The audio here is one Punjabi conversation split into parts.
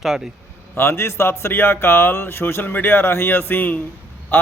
ਸਟਾਰਟ ਹਾਂਜੀ, ਸਤਿ ਸ੍ਰੀ ਅਕਾਲ। ਸੋਸ਼ਲ ਮੀਡੀਆ ਰਾਹੀਂ ਅਸੀਂ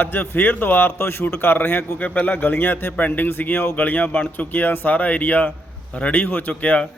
ਅੱਜ ਫੇਰ ਦੁਬਾਰ ਤੋਂ ਸ਼ੂਟ ਕਰ ਰਹੇ ਹਾਂ, ਕਿਉਂਕਿ ਪਹਿਲਾਂ ਗਲੀਆਂ ਇੱਥੇ ਪੈਂਡਿੰਗ ਸੀਗੀਆਂ, ਉਹ ਗਲੀਆਂ ਬਣ ਚੁੱਕੀਆਂ, ਸਾਰਾ ਏਰੀਆ ਰੈਡੀ ਹੋ ਚੁੱਕਿਆ।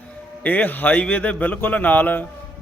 ਇਹ ਹਾਈਵੇ ਦੇ ਬਿਲਕੁਲ ਨਾਲ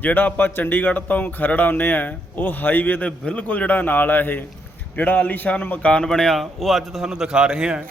ਜਿਹੜਾ ਆਪਾਂ ਚੰਡੀਗੜ੍ਹ ਤੋਂ ਖਰੜ ਆਉਂਦੇ ਆ ਉਹ ਹਾਈਵੇ ਦੇ ਬਿਲਕੁਲ ਜਿਹੜਾ ਨਾਲ ਹੈ ਇਹ, ਜਿਹੜਾ ਆਲੀਸ਼ਾਨ ਮਕਾਨ ਬਣਿਆ, ਉਹ ਅੱਜ ਤੁਹਾਨੂੰ ਦਿਖਾ ਰਹੇ ਹਾਂ।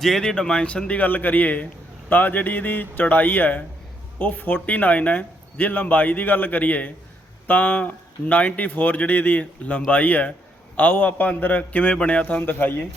ਜੇ ਇਹਦੀ ਡਾਈਮੈਂਸ਼ਨ ਦੀ ਗੱਲ ਕਰੀਏ, ਤਾਂ ਜਿਹੜੀ ਇਹਦੀ ਚੌੜਾਈ ਹੈ, ਉਹ 49 ਹੈ। ਜੇ ਲੰਬਾਈ ਦੀ ਗੱਲ ਕਰੀਏ ਤਾਂ 94 ਜਿਹੜੀ ਇਹਦੀ ਲੰਬਾਈ ਹੈ, ਆਓ ਆਪਾਂ ਅੰਦਰ ਕਿਵੇਂ ਬਣਿਆ ਤੁਹਾਨੂੰ ਦਿਖਾਈਏ।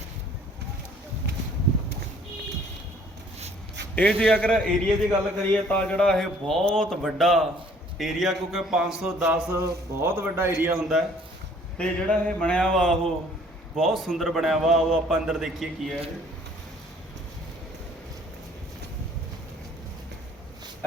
ਇਹ ਜੇ ਅਗਰ ਏਰੀਆ ਦੀ ਗੱਲ ਕਰੀਏ ਤਾਂ ਜਿਹੜਾ ਇਹ ਬਹੁਤ ਵੱਡਾ ਏਰੀਆ ਕਿਉਂਕਿ 510 ਬਹੁਤ ਵੱਡਾ ਏਰੀਆ ਹੁੰਦਾ ਹੈ। ਤੇ ਜਿਹੜਾ ਇਹ ਬਣਿਆ ਵਾ ਉਹ ਬਹੁਤ ਸੁੰਦਰ ਬਣਿਆ ਵਾ। ਉਹ ਆਪਾਂ ਅੰਦਰ ਦੇਖੀਏ ਕੀ ਹੈ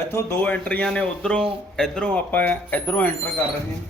ਇੱਥੋਂ ਦੋ ਐਂਟਰੀਆਂ ਨੇ, ਉਧਰੋਂ, ਇਧਰੋਂ ਆਪਾਂ ਇਧਰੋਂ ਐਂਟਰ ਕਰ ਰਹੇ ਹਾਂ।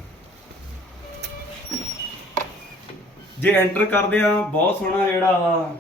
ਜੇ ਐਂਟਰ ਕਰਦੇ ਆ ਬਹੁਤ ਸੋਹਣਾ ਜਿਹੜਾ ਆ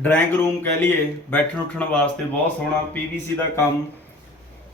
ਡਰਾਇੰਗ ਰੂਮ ਕਹਿ ਲਈਏ, ਬੈਠਣ ਉੱਠਣ ਵਾਸਤੇ ਬਹੁਤ ਸੋਹਣਾ ਪੀਵੀਸੀ ਦਾ ਕੰਮ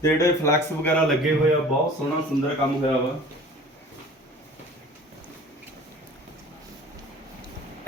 ਤੇ ਜਿਹੜੇ ਫਲੈਕਸ ਵਗੈਰਾ ਲੱਗੇ ਹੋਏ ਆ, ਬਹੁਤ ਸੋਹਣਾ ਸੁੰਦਰ ਕੰਮ ਹੋਇਆ ਵਾ।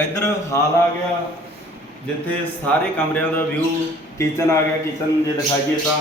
ਇੱਧਰ ਹਾਲ ਆ ਗਿਆ, ਜਿੱਥੇ ਸਾਰੇ ਕਮਰਿਆਂ ਦਾ ਵਿਊ ਕਿਚਨ ਆ ਗਿਆ ਕਿਚਨ ਜੇ ਦਿਖਾਈਏ ਤਾਂ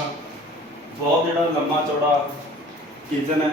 ਬਹੁਤ ਜਿਹੜਾ ਲੰਮਾ ਚੌੜਾ ਕਿਚਨ ਹੈ,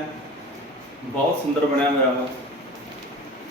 ਬਹੁਤ ਸੁੰਦਰ ਬਣਿਆ ਹੋਇਆ ਵਾ।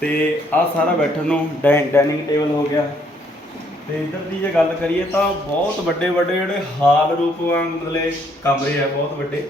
ਤੇ ਆ ਸਾਰਾ ਬੈਠਣ ਨੂੰ ਡਾਈਨਿੰਗ ਟੇਬਲ ਹੋ ਗਿਆ। ਤੇ ਇੱਧਰ ਦੀ ਜੇ ਗੱਲ ਕਰੀਏ ਤਾਂ ਬਹੁਤ ਵੱਡੇ ਵੱਡੇ ਜਿਹੜੇ ਹਾਲ ਰੂਪ ਵਾਂਗ ਮਤਲਬ ਕਮਰੇ ਆ, ਬਹੁਤ ਵੱਡੇ।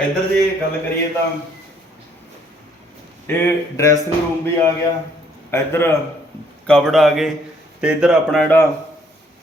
ਇੱਧਰ ਜੇ ਗੱਲ ਕਰੀਏ ਤਾਂ ਇਹ ਡਰੈਸਿੰਗ ਰੂਮ ਵੀ ਆ ਗਿਆ, ਇੱਧਰ ਕਬੜ ਆ ਗਏ ਤੇ ਇੱਧਰ ਆਪਣਾ ਜਿਹੜਾ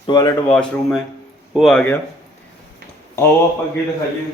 ਟਾਇਲਟ ਵਾਸ਼ਰੂਮ ਹੈ, ਉਹ ਆ ਗਿਆ। ਆਓ ਆਪਾਂ ਅੱਗੇ ਦਿਖਾਈਏ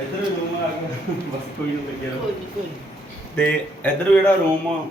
ਇੱਧਰ ਰੂਮ ਆ ਗਿਆ ਬਸ ਕੋਈ ਨਹੀਂ ਲੱਗੇ ਰਹੋ ਤੇ ਇੱਧਰ ਜਿਹੜਾ ਰੂਮ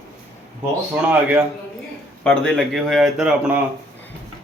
ਬਹੁਤ ਸੋਹਣਾ ਆ ਗਿਆ। ਪਰਦੇ ਲੱਗੇ ਹੋਏ ਆ ਇੱਧਰ ਆਪਣਾ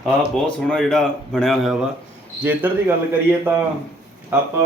ਆ ਬਹੁਤ ਸੋਹਣਾ ਜਿਹੜਾ ਬਣਿਆ ਹੋਇਆ ਵਾ। ਜੇ ਇੱਧਰ ਦੀ ਗੱਲ ਕਰੀਏ ਤਾਂ ਆਪਾਂ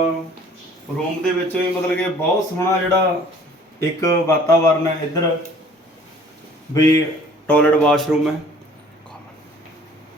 ਰੂਮ ਦੇ ਵਿੱਚ ਵੀ ਮਤਲਬ ਕਿ ਬਹੁਤ ਸੋਹਣਾ ਜਿਹੜਾ ਇੱਕ ਵਾਤਾਵਰਨ ਹੈ ਇੱਧਰ। ਵੀ ਟਾਇਲਟ ਵਾਸ਼ਰੂਮ ਹੈ।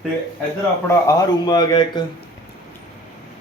ਤੇ ਇੱਧਰ ਆਪਣਾ ਆਹ ਰੂਮ ਆ ਗਿਆ ਇੱਕ।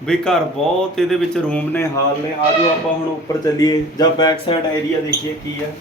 ਵੀ ਘਰ ਬਹੁਤ ਇਹਦੇ ਵਿੱਚ ਰੂਮ ਨੇ, ਹਾਲ ਨੇ। ਆਜੋ ਆਪਾਂ ਹੁਣ ਉੱਪਰ ਚੱਲੀਏ, ਜਾਂ ਬੈਕ ਸਾਈਡ ਏਰੀਆ ਦੇਖੀਏ ਕੀ ਹੈ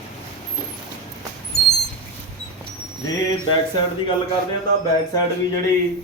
ਜੇ ਬੈਕ ਸਾਈਡ ਦੀ ਗੱਲ ਕਰਦੇ ਆ, ਤਾਂ ਬੈਕ ਸਾਈਡ ਵੀ ਜਿਹੜੀ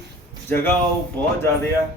ਜਗ੍ਹਾ ਉਹ ਬਹੁਤ ਜ਼ਿਆਦਾ ਆ।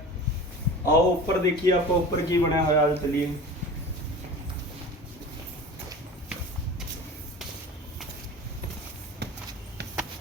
ਆਓ ਉੱਪਰ ਦੇਖੀਏ ਆਪਾਂ, ਉੱਪਰ ਕੀ ਬਣਿਆ ਹੋਇਆ ਆ ਚੱਲੀਏ।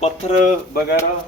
ਪੱਥਰ ਵਗੈਰਾ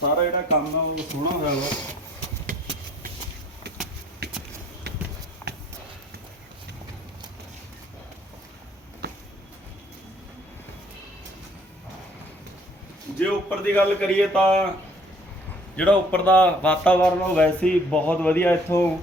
ਸਾਰਾ ਜਿਹੜਾ ਕੰਮ ਆ, ਉਹ ਸੋਹਣਾ ਹੋਇਆ ਵਾ। ਜੇ ਉੱਪਰ ਦੀ ਗੱਲ ਕਰੀਏ ਤਾਂ ਜਿਹੜਾ ਉੱਪਰ ਦਾ ਵਾਤਾਵਰਨ ਉਹ ਵੈਸੇ ਹੀ ਬਹੁਤ ਵਧੀਆ ਇੱਥੋਂ।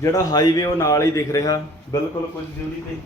ਜਿਹੜਾ ਹਾਈਵੇ ਉਹ ਨਾਲ ਹੀ ਦਿਖ ਰਿਹਾ। ਬਿਲਕੁਲ ਕੁਝ ਦੂਰੀ ਤੇ।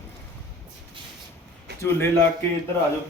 ਝੂਲੇ ਲਾ ਕੇ ਇੱਧਰ ਆ ਜਾਓ।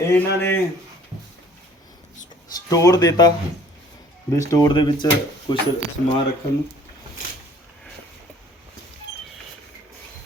ਇਹ ਇਹਨਾਂ ਨੇ ਸਟੋਰ ਦੇਤਾ ਵੀ ਸਟੋਰ ਦੇ ਵਿੱਚ ਕੁਝ ਸਮਾਨ ਰੱਖਣ ਨੂੰ।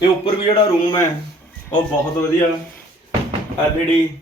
ਇਹ ਉੱਪਰ ਵੀ ਜਿਹੜਾ ਰੂਮ ਹੈ, ਉਹ ਬਹੁਤ ਵਧੀਆ ਐਲਈਡੀ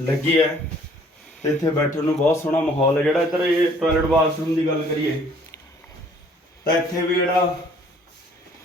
ਲੱਗੀ ਹੈ ਤੇ ਇੱਥੇ ਬੈਠਣ ਨੂੰ ਬਹੁਤ ਸੋਹਣਾ ਮਾਹੌਲ ਹੈ। ਜਿਹੜਾ ਇੱਧਰ ਇਹ ਟਾਇਲਟ ਬਾਥਰੂਮ ਦੀ ਗੱਲ ਕਰੀਏ, ਤਾਂ ਇੱਥੇ ਵੀ ਜਿਹੜਾ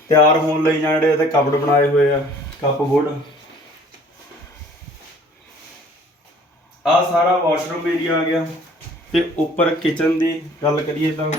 ਤਿਆਰ ਹੋਣ ਲਈ ਜਾਂ ਜਿਹੜੇ ਇੱਥੇ ਕਬੜ ਬਣਾਏ ਹੋਏ ਆ ਕੱਪ ਬੋਰਡ ਆ ਸਾਰਾ ਵਾਸ਼ਰੂਮ ਏਰੀਆ ਆ ਗਿਆ। ਤੇ ਉੱਪਰ ਕਿਚਨ ਦੀ ਗੱਲ ਕਰੀਏ ਤਾਂ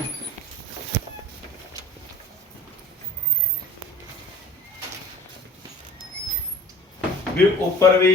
ਵੀ ਉੱਪਰ ਵੀ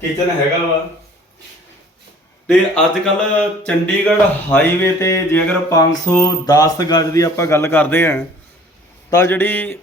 ਕਿਚਨ ਹੈਗਾ ਵਾ। ਤੇ ਅੱਜ ਕੱਲ ਚੰਡੀਗੜ੍ਹ ਹਾਈਵੇ ਤੇ ਜੇ ਅਗਰ 510 ਗਜ ਦੀ ਆਪਾਂ ਗੱਲ ਕਰਦੇ ਆਂ ਤਾਂ ਜਿਹੜੀ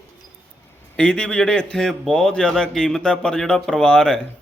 ਇਹਦੀ ਵੀ ਜਿਹੜੇ ਇੱਥੇ ਬਹੁਤ ਜ਼ਿਆਦਾ ਕੀਮਤ ਹੈ, ਪਰ ਜਿਹੜਾ ਪਰਿਵਾਰ ਹੈ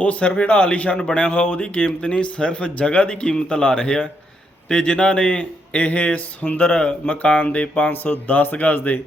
ਉਹ ਸਿਰਫ ਜਿਹੜਾ ਆਲੀਸ਼ਾਨ ਬਣਿਆ ਹੋਇਆ ਉਹਦੀ ਕੀਮਤ ਨਹੀਂ, ਸਿਰਫ ਜਗ੍ਹਾ ਦੀ ਕੀਮਤ ਲਾ ਰਹੇ ਆ। ਤੇ ਜਿਨ੍ਹਾਂ ਨੇ ਇਹ ਸੁੰਦਰ ਮਕਾਨ ਦੇ 510 ਗਜ਼ ਦੇ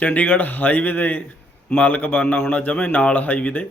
ਚੰਡੀਗੜ੍ਹ ਹਾਈਵੇ ਦੇ ਮਾਲਕ ਬਣਨਾ ਹੋਣਾ, ਜਮੇ ਨਾਲ ਹਾਈਵੇ ਦੇ,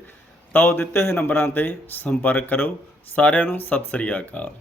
ਤਾਂ ਉਹ ਦਿੱਤੇ ਹੋਏ ਨੰਬਰਾਂ ਤੇ ਸੰਪਰਕ ਕਰੋ। ਸਾਰਿਆਂ ਨੂੰ ਸਤਿ ਸ੍ਰੀ ਅਕਾਲ।